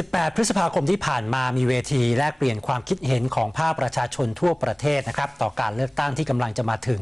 18 พฤษภาคมที่ผ่านมามีเวทีแลกเปลี่ยนความคิดเห็นของภาคประชาชนทั่วประเทศนะครับ ต่อการเลือกตั้งที่กำลังจะมาถึง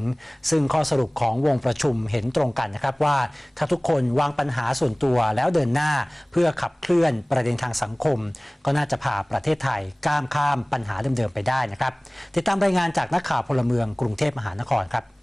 ซึ่งข้อสรุปของวงประชุมเห็นตรงกันนะครับว่า ถ้าทุกคนวางปัญหาส่วนตัวแล้วเดินหน้าเพื่อขับเคลื่อนประเด็นทางสังคม ก็น่าจะพาประเทศไทยก้ามข้ามปัญหาเดิมๆไปได้นะครับ ติดตามรายงานจากนักข่าวพลเมืองกรุงเทพมหานครครับ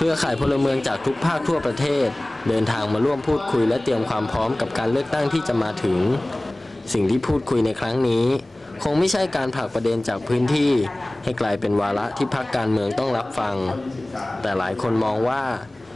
เครือข่ายพลเมืองจากทุกภาคทั่วประเทศ เดินทางมาร่วมพูดคุยและเตรียมความพร้อมกับการเลือกตั้งที่จะมาถึง สิ่งที่พูดคุยในครั้งนี้ คงไม่ใช่การผลักประเด็นจากพื้นที่ ให้กลายเป็นวาระที่พรรคการเมืองต้องรับฟัง แต่หลายคนมองว่า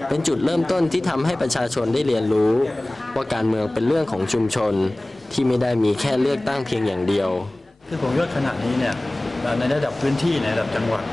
เป็นจุดเริ่มต้นที่ทำให้ประชาชนได้เรียนรู้ ว่าการเมืองเป็นเรื่องของชุมชนที่ไม่ได้มีแค่เลือกตั้งเพียงอย่างเดียว คือผมว่าขณะนี้เนี่ยในระดับพื้นที่ในระดับจังหวัด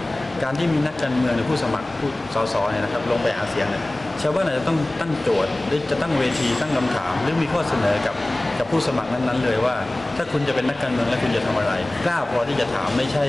การที่มีนักการเมืองหรือผู้สมัครผู้สสเนี่ยนะครับลงไปหาเสียงเนี่ยชาวบ้านอาจจะต้องตั้งโจทย์หรือจะตั้งเวทีตั้งคำถาม หรือมีข้อเสนอกับกับผู้สมัครนั้นๆ เลยว่า ถ้าคุณจะเป็นนักการเมืองแล้วคุณจะทำอะไร กล้าพอที่จะถามไม่ใช่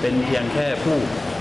เป็นเพียงแค่ผู้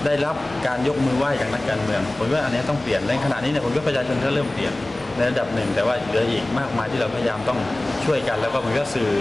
ได้รับการยกมือไหว้จากนักการเมืองผมว่าอันนี้ต้องเปลี่ยนในขณะนี้เนี่ยผมว่าประชาชนก็เริ่มเปลี่ยนในระดับหนึ่ง แต่ว่าเหลืออีกมากมายที่เราพยายามต้องช่วยกัน แล้วก็ผมว่าสื่อ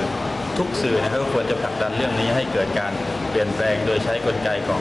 ทุกสื่อนะครับก็ควรจะผลักดันเรื่องนี้ให้เกิดการเปลี่ยนแปลงโดยใช้กลไกของ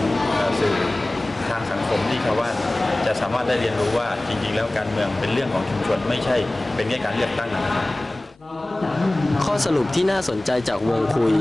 สื่อทางสังคมที่ชาวบ้านจะสามารถได้เรียนรู้ว่าจริง ๆ แล้วการเมืองเป็นเรื่องของชุมชนไม่ใช่เป็นแค่การเลือกตั้งนะครับข้อสรุปที่น่าสนใจจากวงคุย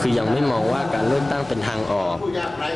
คือยังไม่มองว่าการเลือกตั้งเป็นทางออก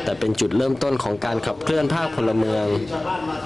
แต่เป็นจุดเริ่มต้นของการขับเคลื่อนภาคพลเมือง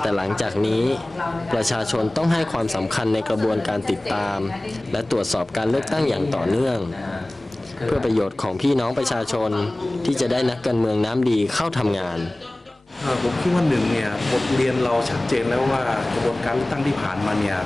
แต่หลังจากนี้ ประชาชนต้องให้ความสำคัญในกระบวนการติดตาม และตรวจสอบการเลือกตั้งอย่างต่อเนื่อง เพื่อประโยชน์ของพี่น้องประชาชนที่จะได้นักการเมืองน้ำดีเข้าทำงานผมคิดว่าหนึ่งเนี่ยบทเรียนเราชัดเจนแล้วว่ากระบวนการเลือกตั้งที่ผ่านมาเนี่ย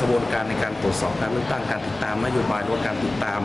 กระบวนการในการตรวจสอบการเลือกตั้งการติดตามนโยบายหรือการติดตาม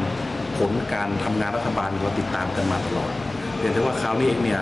ผลการทำงานรัฐบาลเราติดตามกันมาตลอดเพียงแต่ว่าคราวนี้เองเนี่ย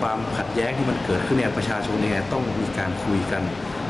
ความขัดแย้งที่มันเกิดขึ้นเนี่ยประชาชนเนี่ยต้องมีการคุยกัน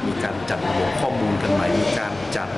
มีการจัดระบบข้อมูลกันใหม่ มีการจัด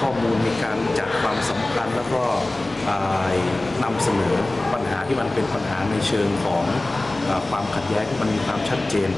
ข้อมูลมีการจัดความสำคัญแล้วก็ นำเสนอปัญหาที่มันเป็นปัญหาในเชิงของความขัดแย้งที่มันมีความชัดเจน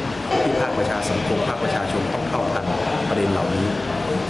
ที่ภาคประชาสังคมภาคประชาชนต้องเข้าทันประเด็นเหล่านี้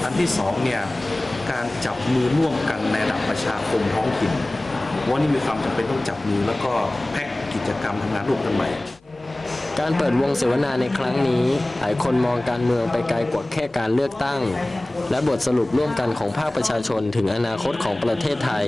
อันที่สองเนี่ยการจับมือร่วมกันในระดับประชาคมท้องถิ่นว่านี่มีความจำเป็นต้องจับมือแล้วก็แพ็กกิจกรรมทำงานร่วมกันใหม่การเปิดวงเสวนาในครั้งนี้ หลายคนมองการเมืองไปไกลกว่าแค่การเลือกตั้ง และบทสรุปร่วมกันของภาคประชาชนถึงอนาคตของประเทศไทย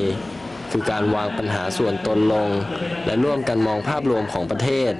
คือการวางปัญหาส่วนตนลง และร่วมกันมองภาพรวมของประเทศ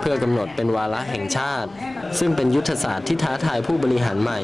เพื่อกำหนดเป็นวาระแห่งชาติ ซึ่งเป็นยุทธศาสตร์ที่ท้าทายผู้บริหารใหม่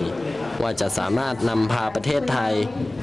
ว่าจะสามารถนำพาประเทศไทย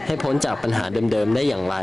ให้พ้นจากปัญหาเดิมๆได้อย่างไร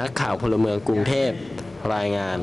นักข่าวพลเมืองกรุงเทพรายงาน